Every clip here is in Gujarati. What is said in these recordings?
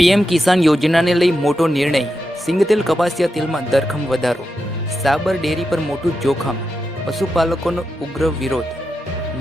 પીએમ કિસાન યોજનાને લઈ મોટો નિર્ણય. સિંગતેલ કપાસિયા તેલમાં દરખમ વધારો. સાબર ડેરી પર મોટું જોખમ. પશુપાલકોનો ઉગ્ર વિરોધ.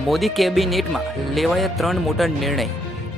મોદી કેબિનેટમાં લેવાયા ત્રણ મોટા નિર્ણય.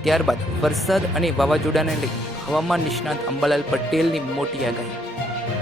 ત્યારબાદ વરસાદ અને વાવાઝોડાને લઈ હવામાન નિષ્ણાત અંબાલાલ પટેલની મોટી આગાહી.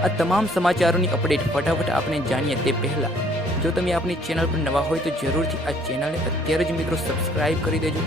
આ તમામ સમાચારોની અપડેટ ફટાફટ આપણે જાણીએ તે પહેલાં. જો તમે આપણી ચેનલ પર નવા હોય તો જરૂરથી આ ચેનલને અત્યારે જ મિત્રો સબસ્ક્રાઈબ કરી દેજો.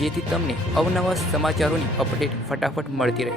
જેથી તમને અવનવા સમાચારોની અપડેટ ફટાફટ મળતી રહે.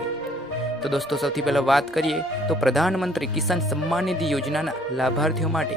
તો દોસ્તો, સૌથી પહેલાં વાત કરીએ તો પ્રધાનમંત્રી કિસાન સન્માન નિધિ યોજનાના લાભાર્થીઓ માટે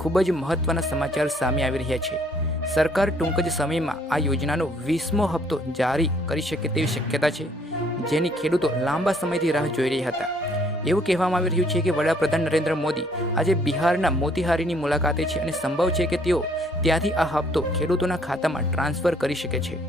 ખૂબ જ મહત્ત્વના સમાચાર સામે આવી રહ્યા છે. સરકાર ટૂંક જ સમયમાં આ યોજનાનો વીસમો હપ્તો જારી કરી શકે તેવી શક્યતા છે, જેની ખેડૂતો લાંબા સમયથી રાહ જોઈ રહ્યા હતા. એવું કહેવામાં આવી રહ્યું છે કે વડાપ્રધાન નરેન્દ્ર મોદી આજે બિહારના મોતીહારીની મુલાકાતે છે અને સંભવ છે કે તેઓ ત્યાંથી આ હપ્તો ખેડૂતોના ખાતામાં ટ્રાન્સફર કરી શકે છે.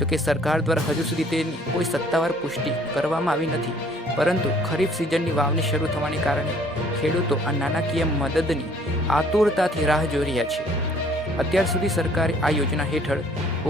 જોકે સરકાર દ્વારા હજુ સુધી તેની કોઈ સત્તાવાર પુષ્ટિ કરવામાં આવી નથી, પરંતુ ખરીફ સિઝનની વાવણી શરૂ થવાને કારણે ખેડૂતો આ નાણાકીય મદદની આતુરતાથી રાહ જોઈ રહ્યા છે. અત્યાર સુધી સરકારે આ યોજના હેઠળ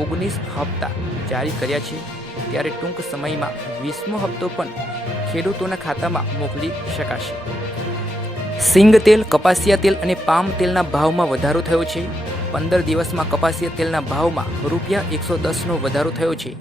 ઓગણીસ હપ્તા જારી કર્યા છે, ત્યારે ટૂંક સમયમાં વીસમો હપ્તો પણ ખેડૂતોના ખાતામાં મોકલી શકાશે. સિંગ તેલ કપાસિયા તેલ અને પામ તેલના ભાવમાં વધારો થયો છે. પંદર દિવસમાં કપાસિયા તેલના ભાવમાં રૂપિયા એકસો દસનો વધારો થયો છે.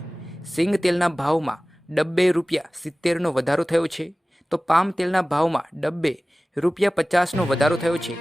સિંગ તેલના ભાવમાં ડબ્બે રૂપિયા સિત્તેરનો વધારો થયો છે. તો પામ તેલના ભાવમાં ડબ્બે રૂપિયા પચાસનો વધારો થયો છે.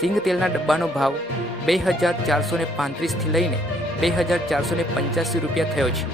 સિંગ તેલના ડબ્બાનો ભાવ બે હજાર ચારસો ને પાંત્રીસથી લઈને બે હજાર ચારસો ને પંચ્યાસી રૂપિયા થયો છે.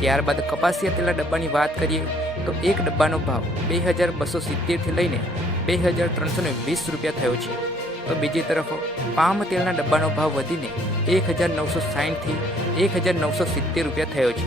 ત્યારબાદ કપાસિયા તેલના ડબ્બાની વાત કરીએ, તો એક ડબ્બાનો ભાવ બે હજાર બસો સિત્તેરથી લઈને બે હજાર ત્રણસો વીસ રૂપિયા થયો છે. તો બીજી તરફ પામ તેલના ડબ્બાનો ભાવ વધીને એક હજાર નવસો સાઠથી એક હજાર નવસો સિત્તેર રૂપિયા થયો છે.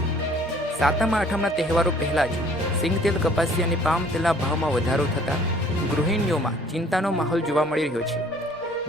સાતમ આઠમના તહેવારો પહેલાં જ સિંગતેલ કપાસી અને પામ તેલના ભાવમાં વધારો થતાં ગૃહિણીઓમાં ચિંતાનો માહોલ જોવા મળી રહ્યો છે.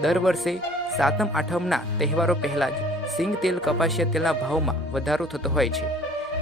દર વર્ષે સાતમ આઠમના તહેવારો પહેલાં જ સિંગ તેલ કપાસિયા તેલના ભાવમાં વધારો થતો હોય છે.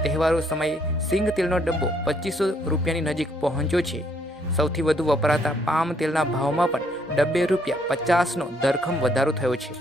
તહેવારો સમયે સિંગ તેલનો ડબ્બો પચીસો રૂપિયાની નજીક પહોંચ્યો છે. સૌથી વધુ વપરાતા પામ તેલના ભાવમાં પણ ડબ્બે રૂપિયા પચાસનો ધરખમ વધારો થયો છે.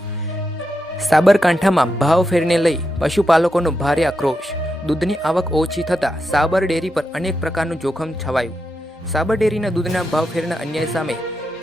સાબરકાંઠામાં ભાવ ફેરને લઈ પશુપાલકોનો ભારે આક્રોશ. દૂધની આવક ઓછી થતાં સાબર ડેરી પર અનેક પ્રકારનું જોખમ છવાયું. સાબર ડેરીના દૂધના ભાવ ફેરના અન્યાય સામે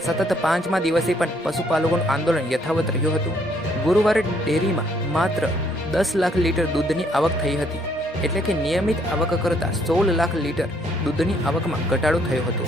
સતત પાંચમા દિવસે પણ પશુપાલકોનું આંદોલન યથાવત રહ્યું હતું. ગુરુવારે ડેરીમાં માત્ર દસ લાખ લીટર દૂધની આવક થઈ હતી, એટલે કે નિયમિત આવક કરતાં સોળ લાખ લીટર દૂધની આવકમાં ઘટાડો થયો હતો.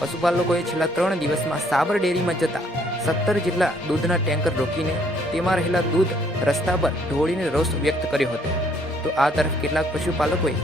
પશુપાલકોએ છેલ્લા ત્રણ દિવસમાં સાબર ડેરીમાં જતા સત્તર જેટલા દૂધના ટેન્કર રોકીને તેમાં રહેલા દૂધ રસ્તા પર ઢોળીને રોષ વ્યક્ત કર્યો હતો. તો આ તરફ કેટલાક પશુપાલકોએ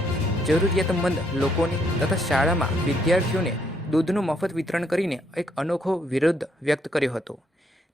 જરૂરિયાતમંદ લોકોને તથા શાળામાં વિદ્યાર્થીઓને દૂધનું મફત વિતરણ કરીને એક અનોખો વિરોધ વ્યક્ત કર્યો હતો.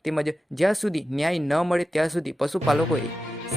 તેમજ જ્યાં સુધી ન્યાય ન મળે ત્યાં સુધી પશુપાલકોએ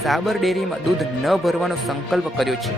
સાબર ડેરીમાં દૂધ ન ભરવાનો સંકલ્પ કર્યો છે.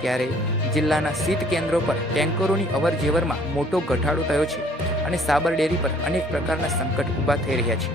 ત્યારે જિલ્લાના શીત કેન્દ્રો પર ટેન્કરોની અવરજેવરમાં મોટો ઘટાડો થયો છે અને સાબર ડેરી પર અનેક પ્રકારના સંકટ ઊભા થઈ રહ્યા છે.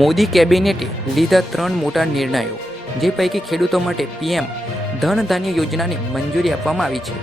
મોદી કેબિનેટે લીધા ત્રણ મોટા નિર્ણયો, જે પૈકી ખેડૂતો માટે પીએમ ધન ધાન્ય યોજનાને મંજૂરી આપવામાં આવી છે.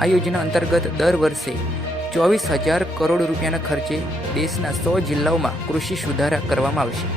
આ યોજના અંતર્ગત દર વર્ષે ચોવીસ હજાર કરોડ રૂપિયાના ખર્ચે દેશના સો જિલ્લાઓમાં કૃષિ સુધારા કરવામાં આવશે.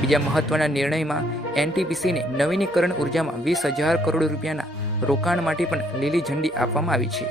બીજા મહત્વના નિર્ણયમાં એનટીપીસીને નવીનીકરણ ઉર્જામાં વીસ હજાર કરોડ રૂપિયાના રોકાણ માટે પણ લીલી ઝંડી આપવામાં આવી છે.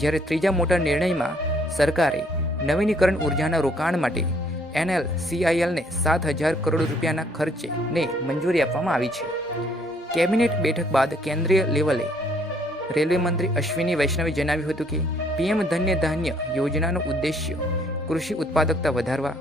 જ્યારે ત્રીજા મોટા નિર્ણયમાં સરકારે નવીનીકરણ ઉર્જાના રોકાણ માટે એનએલ સીઆઈએલને સાત હજાર કરોડ રૂપિયાના ખર્ચે ને મંજૂરી આપવામાં આવી છે. કેબિનેટ બેઠક બાદ કેન્દ્રીય લેવલે રેલવે મંત્રી અશ્વિની વૈષ્ણવે જણાવ્યું હતું કે, પીએમ ધન્ય ધાન્ય યોજનાનો ઉદ્દેશ્ય કૃષિ ઉત્પાદકતા વધારવા,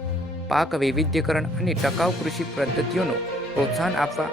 પાક વૈવિધ્યકરણ અને ટકાઉ કૃષિ પદ્ધતિઓનું પ્રોત્સાહન આપવા,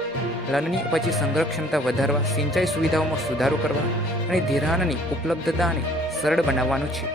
લણણી પછી સંગ્રહક્ષમતા વધારવા, સિંચાઈ સુવિધાઓમાં સુધારો કરવા અને ધિરાણની ઉપલબ્ધતાને સરળ બનાવવાનું છે.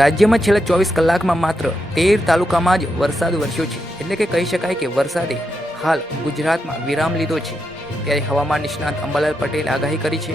રાજ્યમાં છેલ્લા ચોવીસ કલાકમાં માત્ર તેર તાલુકામાં જ વરસાદ વરસ્યો છે. એટલે કે કહી શકાય કે વરસાદે હાલ ગુજરાતમાં વિરામ લીધો છે. ત્યારે હવામાન નિષ્ણાત અંબાલાલ પટેલ આગાહી કરી છે,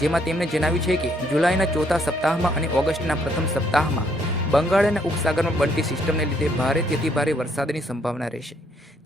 જેમાં તેમણે જણાવ્યું છે કે જુલાઈના ચોથા સપ્તાહમાં અને ઓગસ્ટના પ્રથમ સપ્તાહમાં બંગાળના ઉપસાગરમાં બનતી સિસ્ટમને લીધે ભારે તેથી ભારે વરસાદની સંભાવના રહેશે.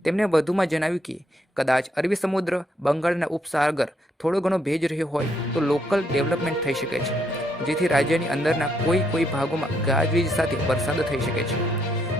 તેમણે વધુમાં જણાવ્યું કે, કદાચ અરબી સમુદ્ર બંગાળના ઉપસાગર થોડો ઘણો ભેજ રહ્યો હોય તો લોકલ ડેવલપમેન્ટ થઈ શકે છે, જેથી રાજ્યની અંદરના કોઈ કોઈ ભાગોમાં ગાજવીજ સાથે વરસાદ થઈ શકે છે.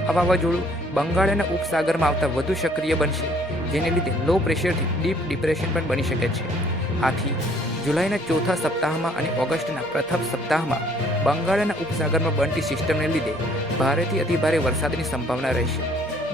આ વાવાઝોડું બંગાળના ઉપસાગરમાં આવતા વધુ સક્રિય બનશે, જેને લીધે લો પ્રેશરથી ડીપ ડિપ્રેશન પણ બની શકે છે. આથી જુલાઈના ચોથા સપ્તાહમાં અને ઓગસ્ટના પ્રથમ સપ્તાહમાં બંગાળના ઉપસાગરમાં બનતી સિસ્ટમને લીધે ભારેથી અતિભારે વરસાદની સંભાવના રહેશે,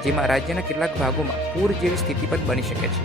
જેમાં રાજ્યના કેટલાક ભાગોમાં પૂર જેવી સ્થિતિ પણ બની શકે છે.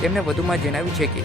તેમણે વધુમાં જણાવ્યું છે કે,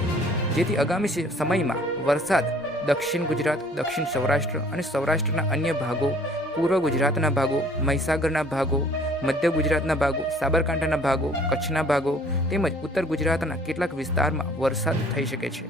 જેથી આગામી સમયમાં વરસાદ દક્ષિણ ગુજરાત, દક્ષિણ સૌરાષ્ટ્ર અને સૌરાષ્ટ્રના અન્ય ભાગો, પૂર્વ ગુજરાતના ભાગો, મહીસાગરના ભાગો, મધ્ય ગુજરાતના ભાગો, સાબરકાંઠાના ભાગો, કચ્છના ભાગો તેમજ ઉત્તર ગુજરાતના કેટલાક વિસ્તારમાં વરસાદ થઈ શકે છે.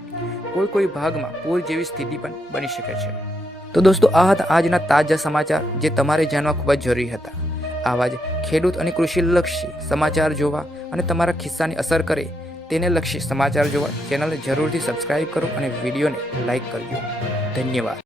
કોઈ કોઈ ભાગમાં પૂર જેવી સ્થિતિ પણ બની શકે છે. તો દોસ્તો, આ હતા આજના તાજા સમાચાર જે તમારે જાણવા ખૂબ જ જરૂરી હતા. આવા જ ખેડૂત અને કૃષિલક્ષી સમાચાર જોવા અને તમારા ખિસ્સાની અસર કરે તેને લક્ષી સમાચાર જોવા ચેનલને જરૂરથી સબસ્ક્રાઇબ કરો અને વિડીયોને લાઇક કરજો. ધન્યવાદ.